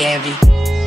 heavy.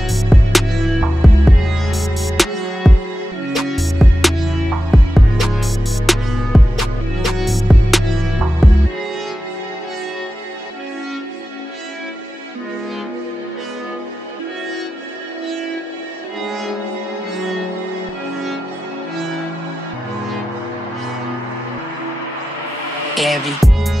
scary.